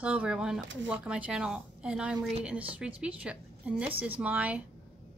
Hello everyone, welcome to my channel, and I'm Reed, and this is Reed's Beach Trip, and this is my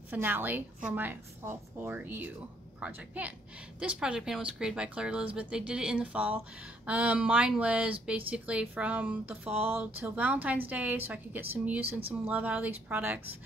finale for my Fall For You project pan. This project pan was created by Claire Elizabeth, they did it in the fall. Um, mine was basically from the fall till Valentine's Day, so I could get some use and some love out of these products.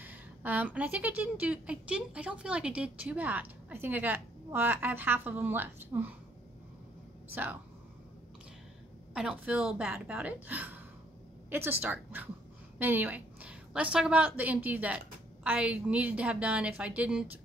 Um, and I think I didn't do, I didn't, I don't feel like I did too bad. I think I got, well, I have half of them left. So, I don't feel bad about it. it's a start. anyway, let's talk about the empty that I needed to have done. If I didn't,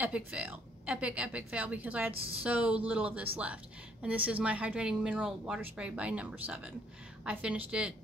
epic fail. Epic, epic fail because I had so little of this left. And this is my Hydrating Mineral Water Spray by number 7. I finished it.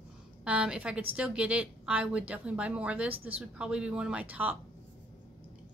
Um, if I could still get it, I would definitely buy more of this. This would probably be one of my top.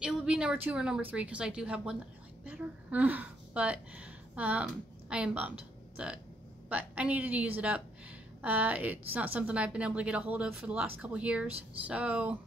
It would be number 2 or number 3 because I do have one that I like better. but um, I am bummed that, but I needed to use it up. Uh, it's not something I've been able to get a hold of for the last couple years, so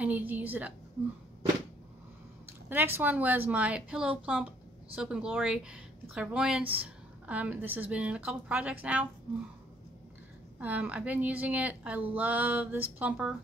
I needed to use it up. The next one was my Pillow Plump Soap and Glory, the Clairvoyance. Um, this has been in a couple projects now. Um, I've been using it. I love this plumper.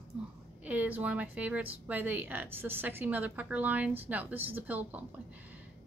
It is one of my favorites by the, uh, it's the Sexy Mother Pucker lines. No, this is the Pillow Plump one.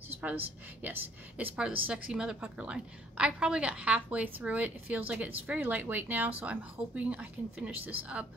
Is this part of this? Yes, it's part of the Sexy Mother Pucker line. I probably got halfway through it. It feels like it's very lightweight now, so I'm hoping I can finish this up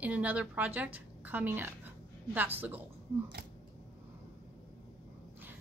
in another project coming up. That's the goal.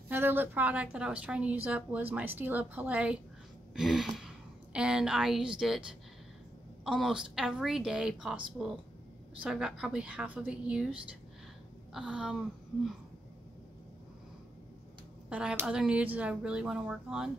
Another lip product that I was trying to use up was my Stila Palais. and I used it almost every day possible. So I've got probably half of it used. Um, but I have other nudes that I really want to work on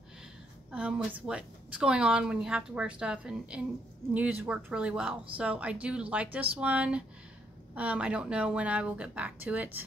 um, with what's going on when you have to wear stuff and, and nudes worked really well. So I do like this one. Um, I don't know when I will get back to it,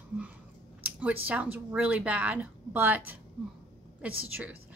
which sounds really bad, but it's the truth.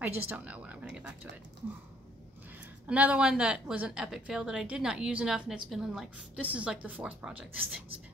I just don't know when I'm going to get back to it. Another one that was an epic fail that I did not use enough, and it's been in like, this is like the fourth project this thing's been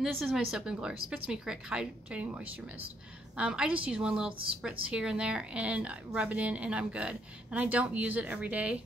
and this is my Soap and Glory Spritz Me Crick Hydrating Moisture Mist. Um, I just use one little spritz here and there and rub it in and I'm good. And I don't use it every day.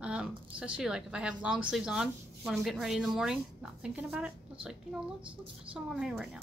Um, especially like if I have long sleeves on when I'm getting ready in the morning, not thinking about it. It's like, you know, let's, let's put some on here right now.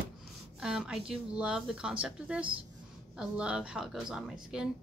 Um, I do love the concept of this. I love how it goes on my skin.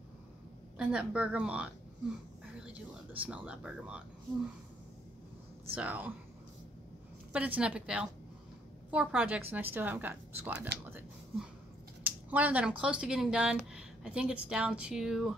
And that bergamot. I really do love the smell of that bergamot. So, but it's an epic fail. Four projects and I still haven't got squat done with it. One of that I'm close to getting done. I think it's down to,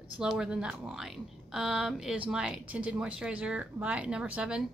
it's lower than that line, um, is my Tinted Moisturizer by number seven.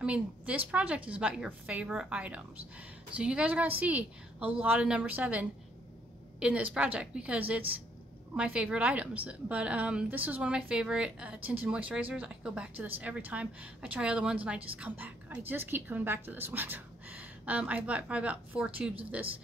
I mean, this project is about your favorite items. So you guys are going to see a lot of number seven in this project because it's my favorite items. But um, this was one of my favorite uh, tinted moisturizers. I go back to this every time. I try other ones and I just come back. I just keep coming back to this one. um, I bought probably about four tubes of this.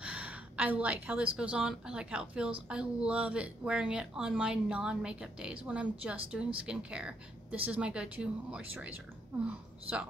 I like how this goes on. I like how it feels. I love it wearing it on my non-makeup days when I'm just doing skincare. This is my go-to moisturizer. So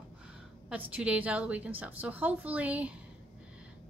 that's two days out of the week and stuff. So hopefully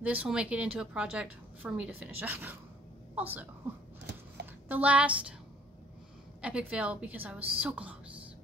this will make it into a project for me to finish up also. The last epic fail because I was so close.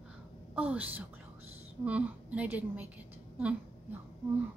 Oh, so close. Mm, and I didn't make it. Mm, no. Mm.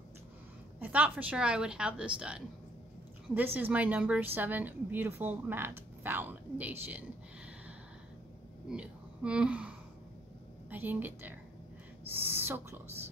I thought for sure I would have this done. This is my number seven beautiful matte foundation. No. Mm. I didn't get there. So close.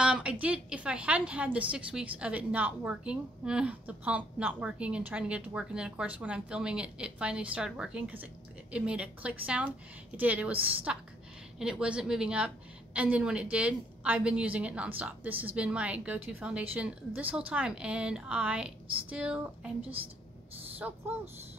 Um, I did, if I hadn't had the six weeks of it not working, uh, the pump not working and trying to get it to work, and then of course when I'm filming it, it finally started working because it, it made a click sound. It did, it was stuck and it wasn't moving up. And then when it did, I've been using it nonstop. This has been my go-to foundation this whole time and I still am just so close.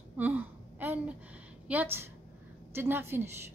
And yet, did not finish.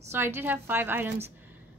So I did have five items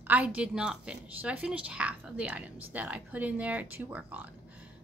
I did not finish. So I finished half of the items that I put in there to work on.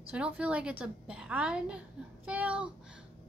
So I don't feel like it's a bad fail,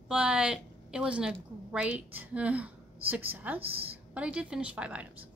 but it wasn't a great uh, success. But I did finish five items.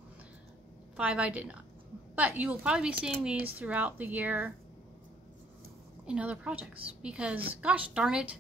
Five I did not. But you will probably be seeing these throughout the year in other projects because gosh darn it,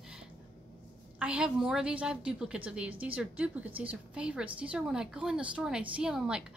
I have more of these. I have duplicates of these. These are duplicates. These are favorites. These are when I go in the store and I see them, I'm like,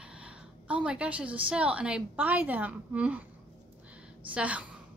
oh my gosh, there's a sale, and I buy them. So,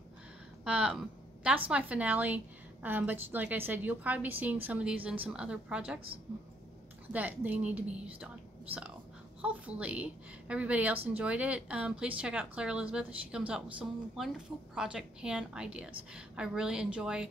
um, that's my finale. Um, but like I said, you'll probably be seeing some of these in some other projects that they need to be used on. So hopefully everybody else enjoyed it. Um, please check out Claire Elizabeth. She comes out with some wonderful project pan ideas. I really enjoy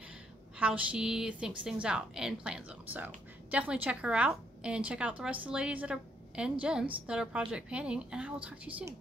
how she thinks things out and plans them. So definitely check her out and check out the rest of the ladies that are and gents that are project panning and I will talk to you soon.